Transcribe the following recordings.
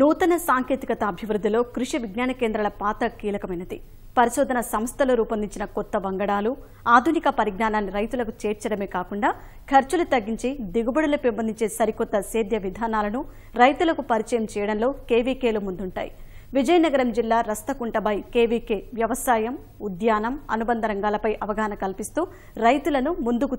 నూతన సాంకేతికత అభివృద్ధిలో కృషి విజ్ఞాన కేంద్రాల పాత్ర కీలకమైనది. పరిశోధన సంస్థలు రూపొందించిన కొత్త వంగడాలు ఆధునిక పరిజ్ఞానాన్ని రైతులకు చేర్చడమే కాకుండా ఖర్చులు తగ్గించి దిగుబడులు పెంపొందించే సరికొత్త సేద్య విధానాలను రైతులకు పరిచయం చేయడంలో కేవీకేలు ముందుంటాయి. విజయనగరం జిల్లా రస్తకుంటపై కేవీకే వ్యవసాయం ఉద్యానం అనుబంధ రంగాలపై అవగాహన కల్పిస్తూ రైతులను ముందుకు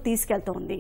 తీసుకెళ్తోంది.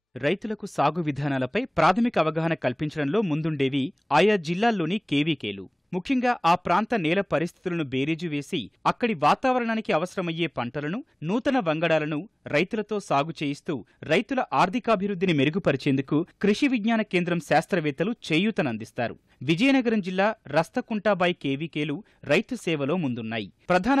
రైతులకు సాగు విధానాలపై ప్రాథమిక అవగాహన కల్పించడంలో ముందుండేవి ఆయా జిల్లాల్లోని కేవీకేలు. ముఖ్యంగా ఆ ప్రాంత నేల పరిస్థితులను బేరీజు వేసి అక్కడి వాతావరణానికి అవసరమయ్యే పంటలను నూతన వంగడాలను రైతులతో సాగు చేయిస్తూ రైతుల ఆర్థికాభివృద్ధిని మెరుగుపరిచేందుకు కృషి విజ్ఞాన కేంద్రం శాస్త్రవేత్తలు చేయూతనందిస్తారు. విజయనగరం జిల్లా రస్తకుంటాబాయి కేవీకేలు రైతు సేవలో ముందున్నాయి. ప్రధాన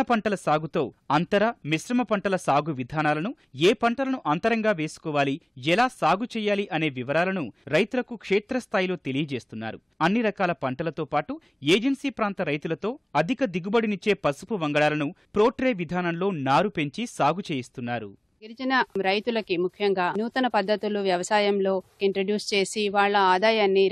పంటల సాగుతో అంతర మిశ్రమ పంటల సాగు విధానాలను ఏ పంటలను అంతరంగా వేసుకోవాలి ఎలా సాగు చేయాలి అనే వివరాలను రైతులకు క్షేత్రస్థాయిలో తెలియజేస్తున్నారు. అన్ని రకాల పంటలతో పాటు ఏ ఏజెన్సీ ప్రాంత రైతులతో అధిక దిగుబడినిచ్చే పసుపు వంగడాలను ప్రోట్రే విధానంలో నారు పెంచి సాగు చేయిస్తున్నారు. గిరిజన రైతులకి ముఖ్యంగా నూతన పద్ధతులు వ్యవసాయంలో ఇంట్రడ్యూస్ చేసి వాళ్ళ ఆదాయాన్ని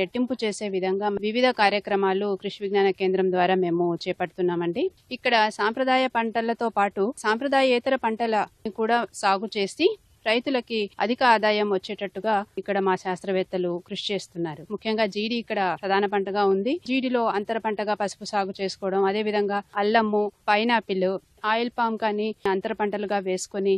రెట్టింపు చేసే విధంగా వివిధ కార్యక్రమాలు కృషి విజ్ఞాన కేంద్రం ద్వారా మేము చేపడుతున్నామండి. ఇక్కడ సాంప్రదాయ పంటలతో పాటు సాంప్రదాయేతర పంటల కూడా సాగు చేసి రైతులకి అధిక ఆదాయం వచ్చేటట్టుగా ఇక్కడ మా శాస్త్రవేత్తలు కృషి చేస్తున్నారు. ముఖ్యంగా జీడి ఇక్కడ ప్రధాన పంటగా ఉంది. జీడిలో అంతర పంటగా పసుపు సాగు చేసుకోవడం అదే విధంగా అల్లము పైనాపిల్ ఆయిల్ పామ్ కానీ అంతర పంటలుగా వేసుకొని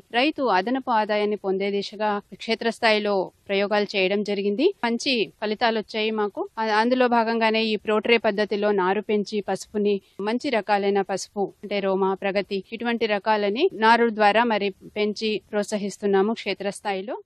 రైతు అదనపు ఆదాయాన్ని పొందే దిశగా క్షేత్రస్థాయిలో ప్రయోగాలు చేయడం జరిగింది. మంచి ఫలితాలు వచ్చాయి మాకు. అందులో భాగంగానే ఈ ప్రోట్రే పద్ధతిలో నారు పెంచి పసుపుని మంచి రకాలైన పసుపు అంటే రోమా ప్రగతి ఇటువంటి రకాలని నారు ద్వారా మరి పెంచి ప్రోత్సహిస్తున్నాము క్షేత్రస్థాయిలో.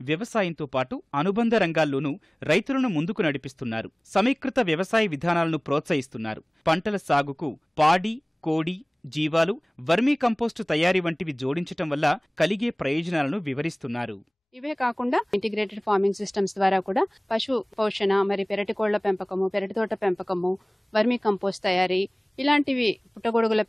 వ్యవసాయంతో పాటు అనుబంధ రంగాల్లోనూ రైతులను ముందుకు నడిపిస్తున్నారు. సమీకృత వ్యవసాయ విధానాలను ప్రోత్సహిస్తున్నారు. పంటల సాగుకు పాడి కోడి జీవాలు వర్మీ కంపోస్టు తయారీ వంటివి జోడించటం వల్ల కలిగే ప్రయోజనాలను వివరిస్తున్నారు. ఇవే కాకుండా ఇంటిగ్రేటెడ్ ఫార్మింగ్ సిస్టమ్స్ ద్వారా కూడా పశు పోషణ మరి పెరటి కోళ్ళ పెంపకము పెరటి తోట పెంపకము వర్మీ కంపోస్ట్ తయారీ ఇలాంటివి పుట్టగొడుగుల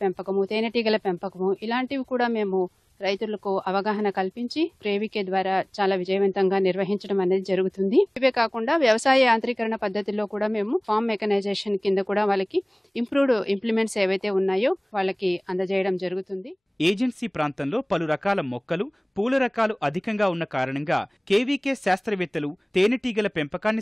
పెంపకము తేనెటీగల పెంపకము ఇలాంటివి కూడా మేము రైతులకు అవగాహన కల్పించి ప్రేవికే ద్వారా చాలా విజయవంతంగా నిర్వహించడం అనేది జరుగుతుంది. ఇవే కాకుండా వ్యవసాయ యాంత్రీకరణ పద్ధతిలో కూడా మేము ఫామ్ మెకనైజేషన్ కింద కూడా వాళ్ళకి ఇంప్రూవ్డ్ ఇంప్లిమెంట్స్ ఏవైతే ఉన్నాయో వాళ్ళకి అందజేయడం జరుగుతుంది. ఏజెన్సీ ప్రాంతంలో పలు రకాల మొక్కలు పూల రకాలు అధికంగా ఉన్న కారణంగా కేవీకే శాస్త్రవేత్తలు తేనెటీగల పెంపకాన్ని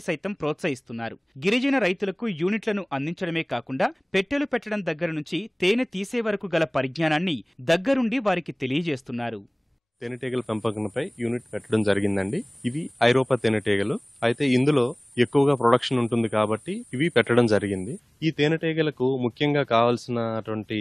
సైతం ప్రోత్సహిస్తున్నారు. గిరిజన రైతులకు యూనిట్లను అందించడమే కాకుండా పెట్టెలు పెట్టడం దగ్గర నుంచి తేనె తీసే వరకు గల పరిజ్ఞానాన్ని దగ్గరుండి వారికి తెలియజేస్తున్నారు. తేనెటీగల పెంపకంపై యూనిట్ పెట్టడం జరిగిందండి. ఇవి ఐరోపా తేనెటీగలు. అయితే ఇందులో ఎక్కువగా ప్రొడక్షన్ ఉంటుంది కాబట్టి ఇవి పెట్టడం జరిగింది. ఈ తేనెటీగలకు ముఖ్యంగా కావాల్సినటువంటి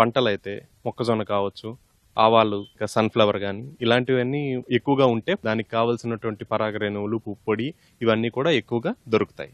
పంటలైతే మొక్కజొన్న కావచ్చు ఆవాలు సన్ఫ్లవర్ కానీ ఇలాంటివన్నీ ఎక్కువగా ఉంటే దానికి కావాల్సినటువంటి పరాగరేణువులు పుప్పొడి ఇవన్నీ కూడా ఎక్కువగా దొరుకుతాయి.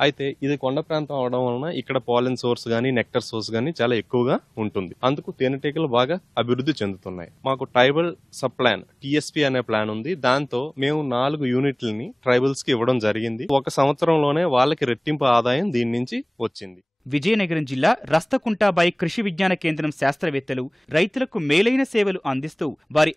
అయితే ఇది కొండ ప్రాంతం అవడం వలన ఇక్కడ పాలెన్ సోర్స్ గానీ నెక్టర్ సోర్స్ గానీ చాలా ఎక్కువగా ఉంటుంది. అందుకు తేనెటీగలు బాగా అభివృద్ధి చెందుతున్నాయి. మాకు ట్రైబల్ సబ్ ప్లాన్ టిఎస్పి అనే ప్లాన్ ఉంది. దాంతో మేము నాలుగు యూనిట్లని ట్రైబల్స్కి ఇవ్వడం జరిగింది. ఒక సంవత్సరంలోనే వాళ్ళకి రెట్టింపు ఆదాయం దీని నుంచి వచ్చింది. విజయనగరం జిల్లా రస్తకుంటాబాయి కృషి విజ్ఞాన కేంద్రం శాస్త్రవేత్తలు రైతులకు మేలైన సేవలు అందిస్తూ వారి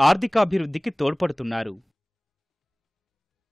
ఆర్థికాభివృద్ధికి తోడ్పడుతున్నారు.